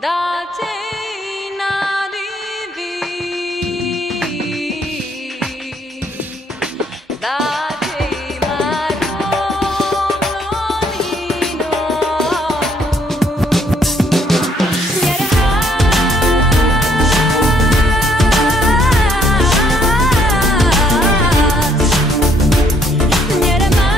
That's it.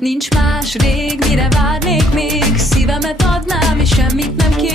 Nincs más rég, mire várnék még. Szívemet adnám, és semmit nem kívánok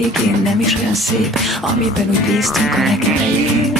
végén nem is olyan szép, amiben úgy bíztunk a legelején.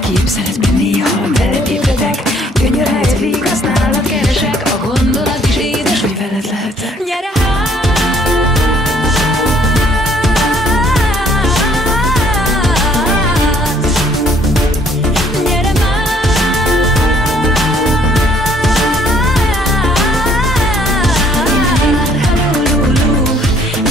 Képzeled,